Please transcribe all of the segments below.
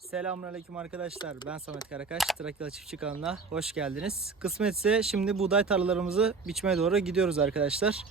Selamünaleyküm arkadaşlar. Ben Samet Karakaş. Trakyalı Çiftçi kanalına hoş geldiniz. Kısmetse şimdi buğday tarlalarımızı biçmeye doğru gidiyoruz arkadaşlar.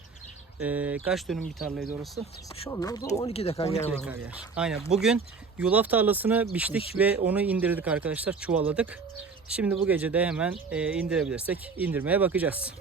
Ee, kaç dönüm bir tarlaydı orası? Şu anda orada 12 dekar 12 yer var. dekar yer. Aynen. Bugün yulaf tarlasını biçtik ve onu indirdik arkadaşlar. Çuvaladık. Şimdi bu gece de hemen e, indirebilirsek indirmeye bakacağız.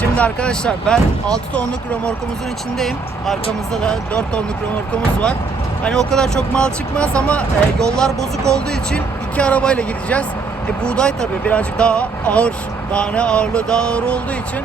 Şimdi arkadaşlar ben 6 tonluk römorkumuzun içindeyim. Arkamızda da 4 tonluk römorkumuz var. Hani o kadar çok mal çıkmaz ama e, yollar bozuk olduğu için iki arabayla gideceğiz. E, buğday tabii birazcık daha ağır. Daha ne ağırlığı daha ağır olduğu için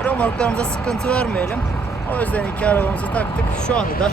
e, römorklarımıza sıkıntı vermeyelim. O yüzden iki arabamızı taktık. Şu anda da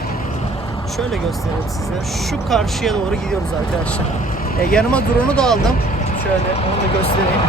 şöyle göstereyim size. Şu karşıya doğru gidiyoruz arkadaşlar. E, yanıma drone'u da aldım. Şöyle onu da göstereyim.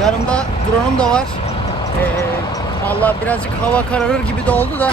Yanımda drone'um da var. Ee, Allah birazcık hava kararır gibi de oldu da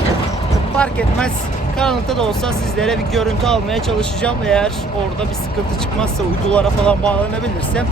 fark etmez. Karanlıkta da olsa sizlere bir görüntü almaya çalışacağım. Eğer orada bir sıkıntı çıkmazsa uydulara falan bağlanabilirsem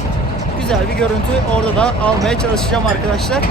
güzel bir görüntü orada da almaya çalışacağım arkadaşlar.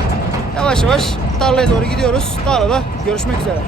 Yavaş yavaş tarlaya doğru gidiyoruz. Tarlada görüşmek üzere.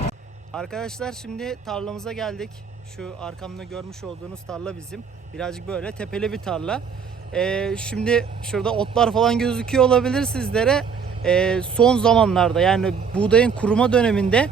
Arkadaşlar şimdi tarlamıza geldik. Şu arkamda görmüş olduğunuz tarla bizim. Birazcık böyle tepeli bir tarla. Ee, şimdi şurada otlar falan gözüküyor olabilir sizlere. Ee, son zamanlarda yani buğdayın kuruma döneminde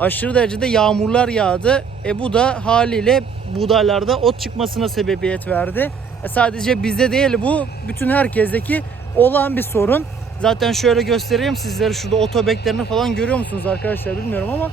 aşırı derecede yağmurlar yağdı. E bu da haliyle buğdaylarda ot çıkmasına sebebiyet verdi. E sadece bizde değil bu bütün herkesteki olan bir sorun. Zaten şöyle göstereyim sizlere şurada otobeklerini falan görüyor musunuz arkadaşlar bilmiyorum ama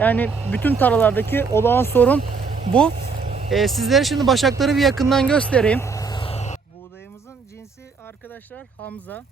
yani bütün tarlalardaki olağan sorun bu. E, sizlere şimdi başakları bir yakından göstereyim. Buğdayımızın cinsi arkadaşlar Hamza.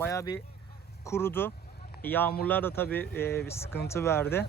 Baya bir kurudu. Yağmurlar da tabi bir sıkıntı verdi.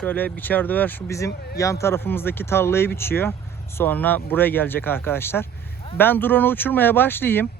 Şöyle biçer döver şu bizim yan tarafımızdaki tarlayı biçiyor. Sonra buraya gelecek arkadaşlar. Ben drone'u uçurmaya başlayayım.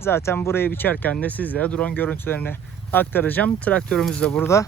Zaten burayı biçerken de sizlere drone görüntülerini aktaracağım. Traktörümüz de burada.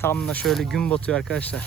Tam da şöyle gün batıyor arkadaşlar.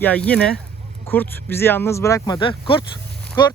Ya yine kurt bizi yalnız bırakmadı. Kurt! Kurt!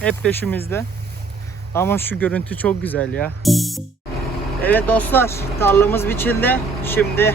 Hep peşimizde. Ama şu görüntü çok güzel ya. Evet dostlar tarlamız biçildi. Şimdi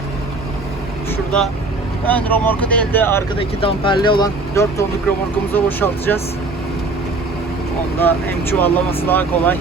şurada ön romorku değil de arkadaki damperli olan 4 tonluk romorkumuza boşaltacağız. Onda hem çuvallaması daha kolay.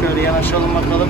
Şöyle yanaşalım bakalım.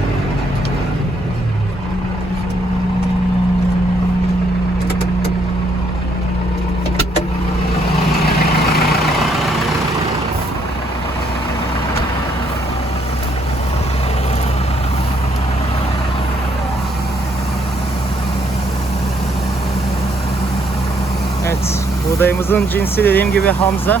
Evet, buğdayımızın cinsi dediğim gibi Hamza.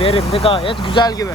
Verimli gayet güzel gibi.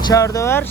İçeride var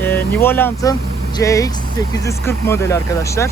e, Nivolant'ın CX840 modeli arkadaşlar.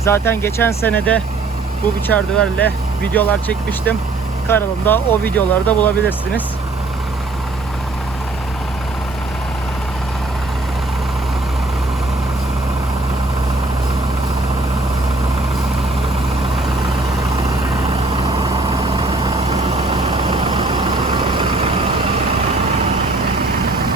Zaten geçen senede bu biçer döverle videolar çekmiştim. Kanalımda o videoları da bulabilirsiniz.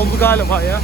Doldu galiba ya.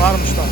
Varmış da.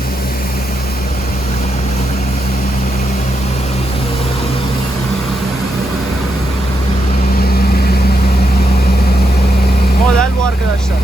Model bu arkadaşlar.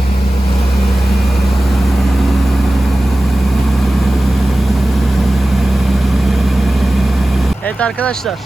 Evet arkadaşlar.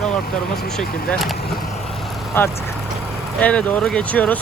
Yolaklarımız bu şekilde. Artık eve doğru geçiyoruz.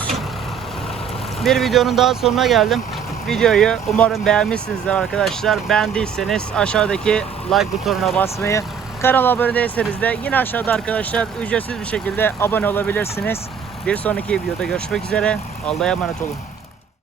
Bir videonun daha sonuna geldim. Videoyu umarım beğenmişsinizdir arkadaşlar. Beğendiyseniz aşağıdaki like butonuna basmayı, kanala abone değilseniz de yine aşağıda arkadaşlar ücretsiz bir şekilde abone olabilirsiniz. Bir sonraki videoda görüşmek üzere. Allah'a emanet olun.